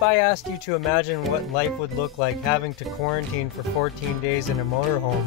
If I asked you to imagine what life would look like having to quarantine for 14 days in a motorhome,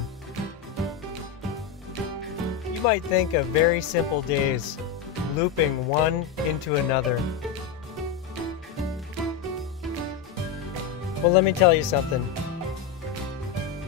you might think of very simple days, looping one into another. Well, let me tell you something.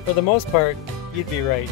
For the most part, you'd be right.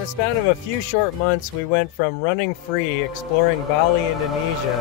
The span of a few short months, we went from running free exploring Bali, Indonesia,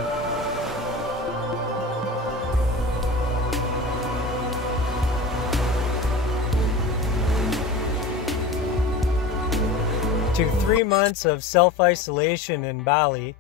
to three months of self isolation in Bali,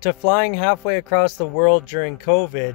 to flying halfway across the world during COVID,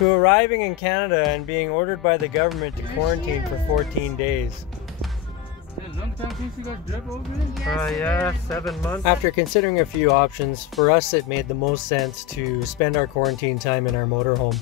to arriving in Canada and being ordered by the government to quarantine for 14 days. long time since you got drip over here? Uh, yeah, seven months. After considering a few options, for us it made the most sense to spend our quarantine time in our motorhome.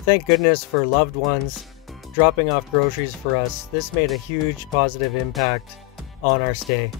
Thank goodness for loved ones dropping off groceries for us. This made a huge positive impact on our stay.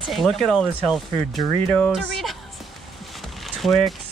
Take Look them. at all this health food Doritos, Doritos. Twix.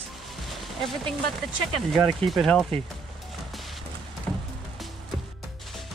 Everything but the chicken. You got to keep it healthy.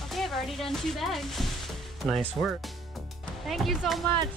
Okay, I've already done two bags. Nice work. Thank you so much.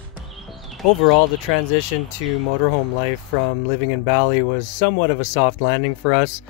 Overall, the transition to motorhome life from living in Bali was somewhat of a soft landing for us,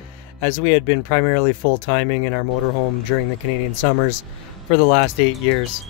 as we had been primarily full timing in our motorhome during the Canadian summers for the last eight years.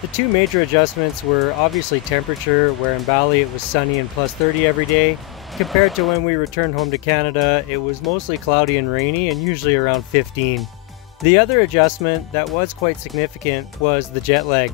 The two major adjustments were obviously temperature, where in Bali it was sunny and plus 30 every day, compared to when we returned home to Canada, it was mostly cloudy and rainy and usually around 15. The other adjustment that was quite significant was the jet lag.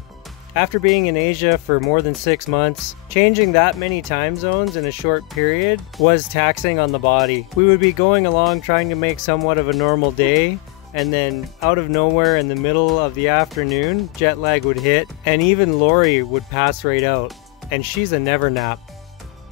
After being in Asia for more than six months, changing that many time zones in a short period was taxing on the body. We would be going along trying to make somewhat of a normal day, and then out of nowhere in the middle of the afternoon, jet lag would hit, and even Lori would pass right out. And she's a never nap.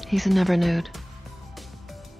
He's a never nude.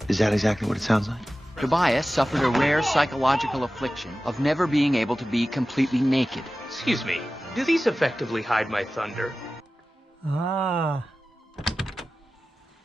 Is that exactly what it sounds like? Tobias suffered a rare psychological affliction of never being able to be completely naked. Excuse me, do these effectively hide my thunder? Ah.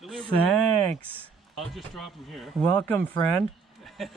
Thanks. I'll just drop them here. Welcome, friend.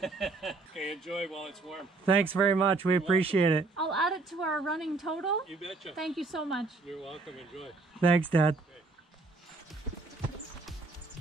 Okay, enjoy while it's warm. Thanks very much. We appreciate it. I'll add it to our running total. You betcha. Thank you so much. You're welcome. Enjoy. Thanks, Dad.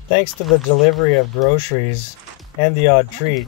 Thanks to the delivery of groceries and the odd treat,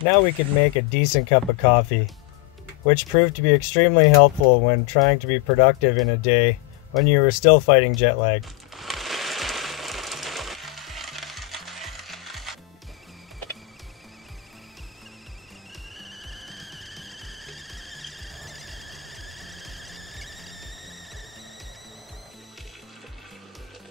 now we could make a decent cup of coffee, which proved to be extremely helpful when trying to be productive in a day when you were still fighting jet lag.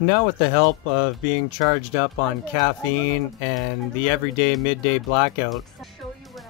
Now, with the help of being charged up on caffeine and the everyday midday blackout,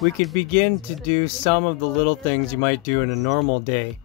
we could begin to do some of the little things you might do in a normal day,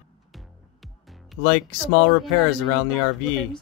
like small repairs around the RV.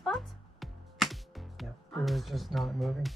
Yeah, it was just not moving.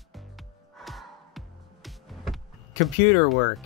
Computer work.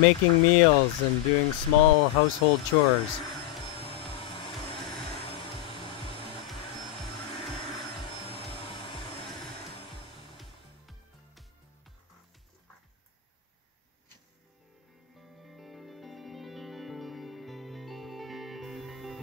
Making meals and doing small household chores.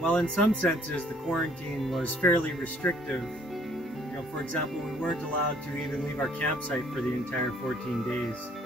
While in some senses the quarantine was fairly restrictive, you know, for example, we weren't allowed to even leave our campsite for the entire 14 days.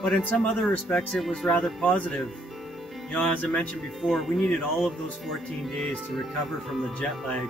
But in some other respects, it was rather positive. You know, as I mentioned before, we needed all of those 14 days to recover from the jet lag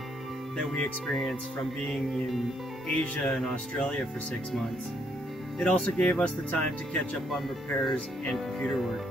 that we experienced from being in Asia and Australia for six months. It also gave us the time to catch up on repairs and computer work.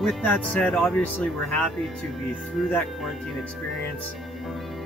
with that said, obviously we're happy to be through that quarantine experience,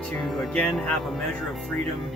to again have a measure of freedom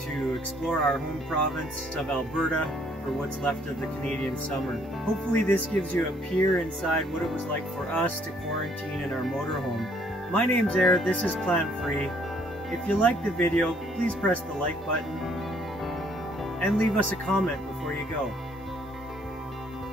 to explore our home province of Alberta for what's left of the Canadian summer. Hopefully this gives you a peer inside what it was like for us to quarantine in our motorhome. My name's Air, this is Plan Free. If you like the video, please press the like button and leave us a comment before you go.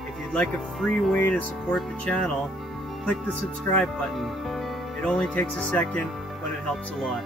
If you'd like a free way to support the channel, click the subscribe button. It only takes a second, but it helps a lot.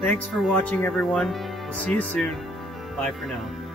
Thanks for watching everyone. We'll see you soon. Bye for now.